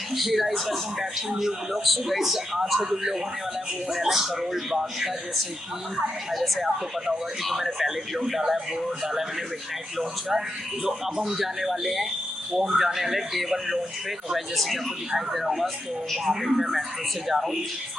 Guys welcome back to new blog so guys आज का जो ब्लॉग होने वाला है, वो है करोल बाग का, जैसे कि जैसे आपको पता होगा कि जो मैंने पहले ब्लॉग डाला है, वो डाला है मैंने मिड नाइट लॉन्च का, जो अब हम जाने वाले हैं। हम जाने वाले डे वन लॉन्च पे तो भाई जैसे कि आपको दिखाई दे रहा होगा तो वहाँ पे मैं मेट्रो से जा रहा हूँ।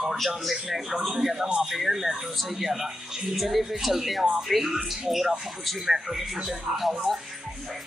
और जहाँ मिड नाइट लॉन्च में गया था, वहाँ पे मैं मेट्रो से ही गया था। तो चलिए फिर चलते हैं वहाँ पे, और आपको कुछ मेट्रो के फीचर दिखाऊँगा।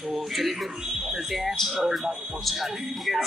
तो चलिए फिर चलते हैं करोल बाग पहुँच का ठीक है?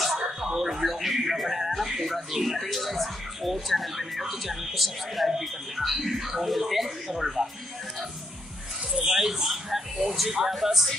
और ब्लॉग में पूरा बनाया है ना पूरा देखना ठीक है और चैनल पर नहीं हो तो चैनल को सब्सक्राइब भी कर लेना। तो मिलते हैं करोल बाग पहुँच गया बस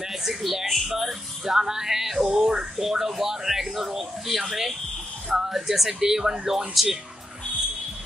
मैजिक लैंड पर जाना है और गॉड ऑफ़ वार रैग्नारोक की हमें जैसे डे वन लॉन्च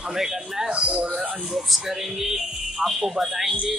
हमें करना है और अनबॉक्स करेंगे, आपको बताएँगे,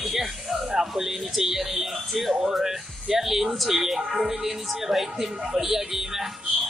ठीक है? आपको लेनी चाहिए नहीं लेनी चाहिए और यार लेनी चाहिए, क्यों नहीं लेनी चाहिए भाई? इतनी बढ़िया गेम है,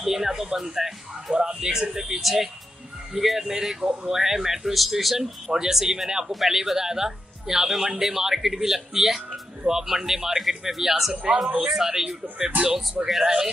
लेना तो बनता है। और आप देख सकते पीछे, ठीक है, मेरे वो है मेट्रो स्टेशन और जैसे कि मैंने आपको पहले ही बताया था यहाँ पे मंडे मार्केट भी लगती है तो आप मंडे मार्केट में भी आ सकते हैं। बहुत सारे यूट्यूब पे ब्लॉग्स वगैरह है।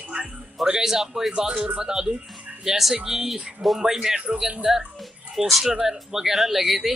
और गाइज़ आपको एक बात और बता दूँ जैसे कि मुंबई मेट्रो के अंदर पोस्टर वगैरह लगे थे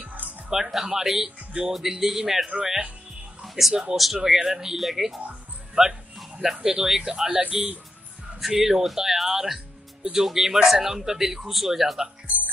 बट हमारी जो दिल्ली की मेट्रो है इसमें पोस्टर वगैरह नहीं लगे। बट लगते तो एक अलग ही फील होता है यार। जो गेमर्स है ना उनका दिल खुश हो जाता।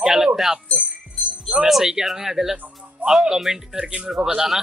क्या लगता है आपको? मैं सही कह रहा हूँ या गलत? आप कमेंट करके मेरे को बताना।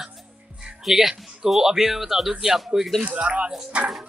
ठीक है? तो अभी मैं बता दूँ कि आपको एकदम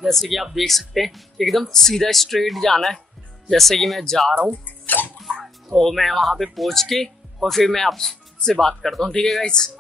जैसे कि आप देख सकते हैं, एकदम सीधा स्ट्रेट जाना है। जैसे कि मैं जा रहा हूँ तो मैं वहाँ पे पहुँच के और फिर मैं आपसे बात करता हूँ। ठीक है गाइस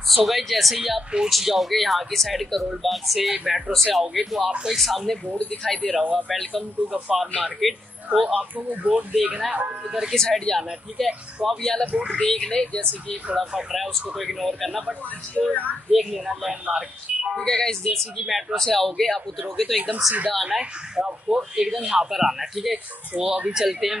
सो गाइस जैसे ही आप पहुँच जाओगे, यहाँ की साइड करोल बाग से मेट्रो से आओगे तो आपको एक सामने बोर्ड दिखाई दे रहा होगा। वेलकम टू गफ्फार मार्केट तो आपको वो बोर्ड देखना है और उधर की साइड जाना है, ठीक है? तो आप ये वाला बोर्ड देख ले, जैसे कि थोड़ा फट रहा है, उसको तो इग्नोर करना बट उसको देख लेना लैंडमार्क ठीक है गाइस जैसे कि मेट्रो से आओगे, आप उतरोगे तो एकदम सीधा आना है और आपको एकदम यहाँ पर आना है, ठीक है? तो अभी चलते हैं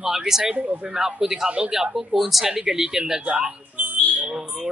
वहाँ की साइड और फिर मैं आपको दिखाता हूँ कि आपको कौन सी वाली गली के अंदर जाना है।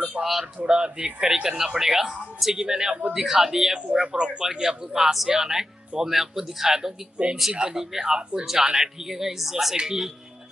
पार थोड़ा देख कर ही करना पड़ेगा। जैसे कि मैंने आपको दिखा दिया है पूरा प्रॉपर कि आपको कहाँ से आना है। तो मैं आपको दिखाता हूँ कि कौन सी गली में आपको जाना है, ठीक है इस जैसे कि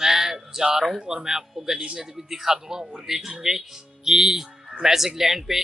मैं जा रहा हूँ और मैं आपको गली में भी दिखा दूँगा और देखेंगे कि मैजिक लैंड पे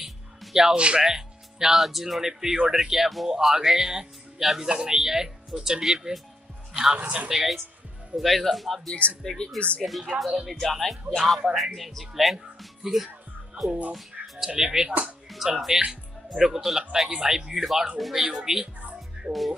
क्या हो रहा है। या जिन्होंने प्री ऑर्डर किया है वो आ गए हैं या अभी तक नहीं आए। तो चलिए फिर यहाँ से चलते गाइस तो गाइज़ आप देख सकते हैं कि इस गली के अंदर हमें जाना है। यहाँ पर है मैजिक लैंड ठीक है? तो चलिए फिर चलते हैं। मेरे को तो लगता है कि भाई भीड़ भाड़ हो गई होगी तो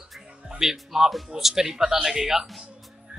अभी वहाँ पे पहुँच कर ही पता लगेगा।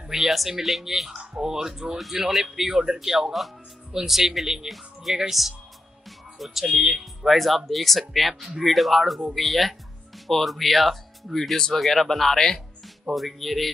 भैया से मिलेंगे और जो जिन्होंने प्री ऑर्डर किया होगा, उनसे ही मिलेंगे। ठीक है गाइस तो चलिए गाइस आप देख सकते हैं, भीड़ भाड़ हो गई है और भैया वीडियोस वगैरह बना रहे हैं। और ये रे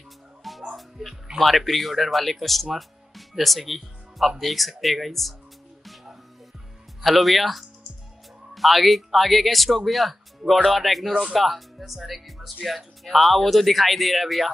हमारे प्री ऑर्डर वाले कस्टमर जैसे कि आप देख सकते हैं गाइस हेलो भैया। आगे आगे क्या स्टॉक भैया? गॉड ऑफ़ रैग्नारोक का। हैं हाँ वो तो दिखाई दे रहा है भैया।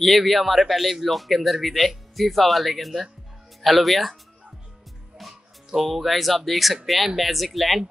ये भैया हमारे पहले ब्लॉग के अंदर भी थे फीफा वाले के अंदर। हेलो भैया। तो गाइज़ आप देख सकते हैं मैजिक लैंड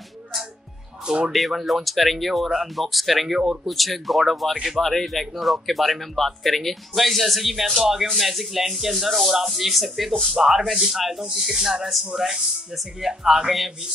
तो डे वन लॉन्च करेंगे और अनबॉक्स करेंगे और कुछ गॉड ऑफ़ वार के बारे रॉक के बारे में हम बात करेंगे। गाइज़ जैसे कि मैं तो आ गया हूँ मैजिक लैंड के अंदर और आप देख सकते हैं तो बाहर मैं दिखा देता हूँ कि कितना रश हो रहा है। जैसे कि आ गए हैं अभी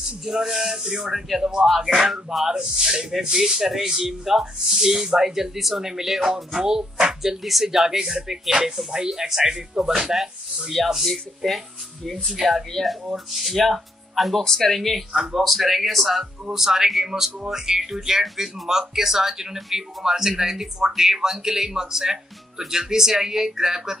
जिन्होंने प्री ऑर्डर किया था, वो आ गए हैं और बाहर खड़े हुए वेट कर रहे हैं गेम का कि भाई जल्दी से उन्हें मिले और वो जल्दी से जाके घर पे खेले। तो भाई एक्साइटेड तो बनता है। तो ये आप देख सकते हैं गेम्स भी आ गई है और भैया अनबॉक्स करेंगे। अनबॉक्स करेंगे। साथ को सारे गेमर्स को A to Z with mug के साथ जिन्होंने प्री बुक हमारे से कराई थी फॉर डे वन के लिए मग्स हैं। तो जल्दी से आइए ग्रैब कर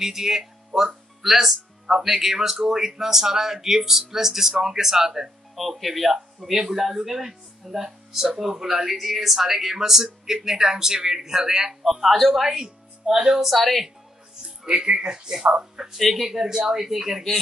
लीजिए और प्लस अपने गेमर्स को इतना सारा गिफ्ट्स प्लस डिस्काउंट के साथ है। ओके भैया तो भैया बुला लूँगे मैं अंदर? सबको बुला लीजिए। सारे गेमर्स कितने टाइम से वेट कर रहे हैं? आ जाओ भाई आ जाओ सारे। एक एक करके आओ। एक एक करके आओ एक एक करके।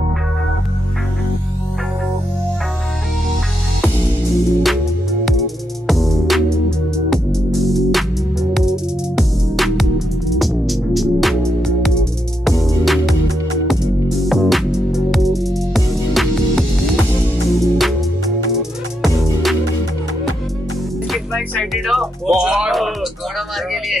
एक्साइटेड हो। घोड़ा के लिए।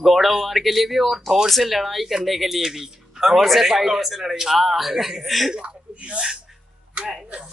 गॉड वार के लिए भी और थोर से लड़ाई करने के लिए भी। थोर से फाइट हाँ।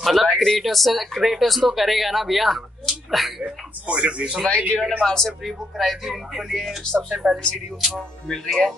मतलब क्रेटोस से क्रेटोस तो करेगा ना भैया। तो भाई जिन्होंने मार से प्री बुक कराई थी उनके लिए सबसे पहली सीडी उनको मिल रही है।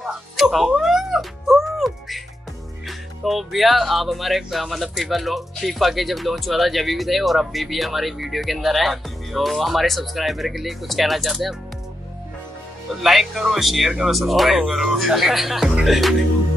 तो भैया आप हमारे मतलब फीफा फीफा के जब लॉन्च हुआ था जब भी थे और अभी भी हमारी वीडियो के अंदर है तो हमारे सब्सक्राइबर के लिए कुछ कहना चाहते हैं आप? लाइक करो शेयर करो सब्सक्राइब करो।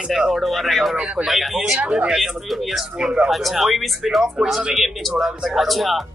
एक्साइटमेंट है गॉड ऑफ़ रैग्नारोक को लेकर अच्छा। कोई भी स्पिन ऑफ़ कोई सा भी गेम नहीं छोड़ा अभी तक। अच्छा।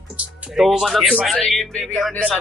तो मतलब सारे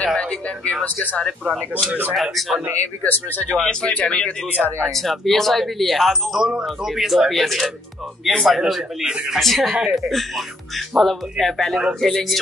मैजिक लैंड गेमर्स के सारे पुराने कस्टमर्स हैं। और नए भी कस्टमर्स हैं जो आपके चैनल के थ्रू सारे हैं। अच्छा पी भी लिया है दोनों दो Okay, पीएस दो PS5 गेम पार्टनरशिप में लिए। मतलब पहले वो खेलेंगे।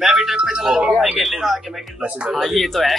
मैं भी ट्रिप पे चला जाऊँगा। भाई खेलने का आके मैं खेल हाँ ये तो है।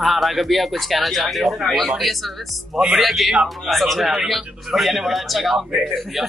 हाँ राघव भैया कुछ कहना चाहते हो? बहुत बढ़िया सर्विस बहुत बढ़िया गेम सबसे बढ़िया भैया ने बड़ा अच्छा काम किया।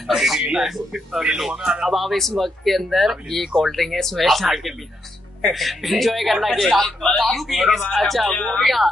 अब आप इस वक्त के अंदर ये कोल्ड ड्रिंक है इसमें डाल के पीना। एंजॉय करना गेम अच्छा वो क्या?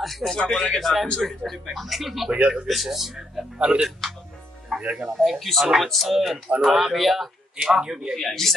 Thank you so much sir हाँ भैया।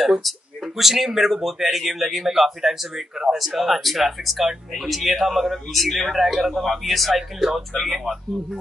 कुछ कुछ नहीं मेरे को बहुत प्यारी गेम लगी मैं काफ़ी टाइम से वेट कर रहा था इसका अच्छा। ग्राफिक्स कार्ड कुछ ये चाहिए था मगर मैं पीसी के लिए भी ट्राई कर रहा था पी एस फाइव के लिए लॉन्च के लिए।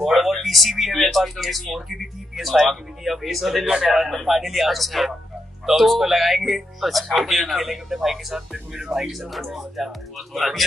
और पीसी भी है मेरे पास पीएस फोर की भी थी पीएस फाइव की भी थी अब फाइनली आ चुकी है। तो तो- उसको लगाएँगे। अच्छा। खेलेंगे अपने भाई के साथ मेरे मेरे भाई के साथ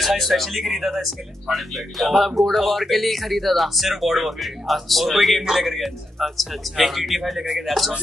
फाइव स्पेशली खरीदा था इसके लिए। तो मतलब गॉड ऑफ़ वॉर के लिए खरीदा था। सिर्फ़ गॉड वॉर के लिए। और कोई गेम नहीं लेकर गया। अच्छा अच्छा। एक जीटी फाइव लेकर गया दैट्स ऑल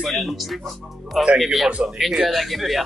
ओके भैया एंजॉय द गेम भैया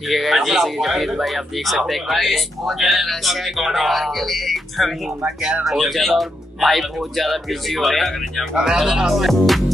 ठीक है guys, जैसे कि जमीर भाई आप देख सकते हैं भाई कि बहुत ज़्यादा रश है मार के लिए। बहुत ज़्यादा और भाई बहुत ज़्यादा बिज़ी हो रहे हैं।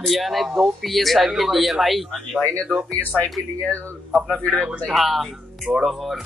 भैया ने दो पी एस फाइव के लिए भाई भाई ने दो PS5 के लिए अपना फीडबैक बताइए हाँ गॉड ऑफ़ वॉर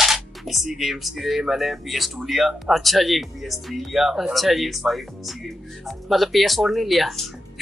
इसी गेम्स के लिए मैंने PS2 लिया अच्छा जी PS3 लिया अच्छा जी। PS5 इसी गेम मतलब पी एस फोर नहीं लिया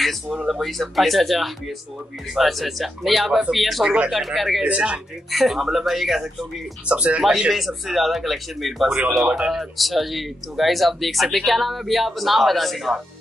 PS4 मतलब वही सब अच्छा, अच्छा। PS3 PS4 PS5 अच्छा अच्छा नहीं आप पी एस फोर को कट कर गए थे ना हाँ मतलब मैं ये कह सकता हूँ कि सबसे में सबसे ज़्यादा कलेक्शन मेरे पास अच्छा जी तो गाइस आप देख सकते क्या नाम है भैया आप नाम बता दें ओके ये कहना था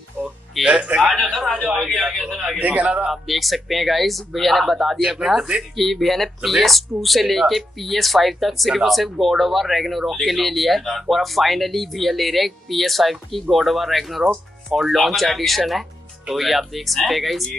आप देख सकते हैं गाइस भैया ने बता दिया अपना कि भैया ने पी एस टू से लेके पी एस फाइव तक सिर्फ़ और सिर्फ़ गॉड ओवर रेगनोरॉक के लिए लिया है। और अब फाइनली भैया ले रहे हैं पी एस फाइव की गॉड ओवर रैग्नारोक और लॉन्च एडिशन है। तो ये आप देख सकते हैं गाइस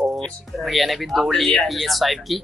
और भैया ने भी दो लिए पी एस फाइव की।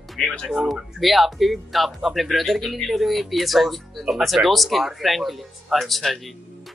तो भैया आपके भी आप अपने ब्रदर के लिए ले रहे हो ये पी एस फाइव अच्छा दोस्त के फ्रेंड के लिए। अच्छा जी।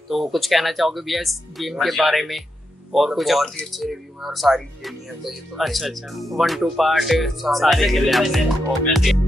तो कुछ कहना चाहोगे भैया इस गेम के बारे में? और कुछ बहुत ही अच्छे रिव्यू हैं और सारी खेली है तो ये तो अच्छा अच्छा। वन टू पार्ट सारे के लिए आपने ओके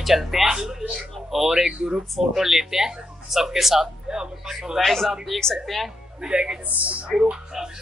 चलते हैं। ग्रुप फ़ोटो लेते हैं सबके साथ। तो गाइस आप देख सकते हैं ग्रुप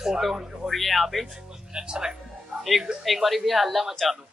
फ़ोटो हो रही है यहाँ पे। अच्छा लगता है एक एक बारी भी हल्ला मचा दो।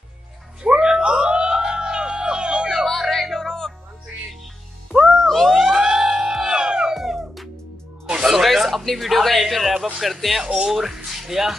तो गाइस अपनी वीडियो का यहीं पे रैप अप करते हैं और भैया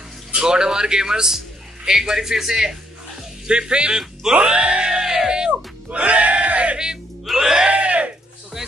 गॉड ऑफ़ गेमर्स एक बार फिर से hip hip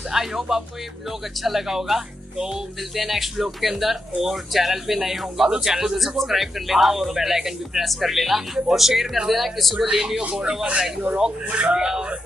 guys I hope आपको ये ब्लॉग अच्छा लगा होगा। तो मिलते हैं नेक्स्ट ब्लॉग के अंदर और चैनल पे नए होंगे तो चैनल को सब्सक्राइब कर लेना और बेल आइकन भी प्रेस कर लेना और शेयर कर देना किसी को लेनी हो और ओवर रैग्नारोक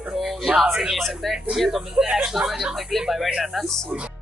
तो यहाँ से ले सकते। हैं ठीक है तो मिलते हैं नेक्स्ट ब्लॉग में जब तक के लिए बाय बाय टाटा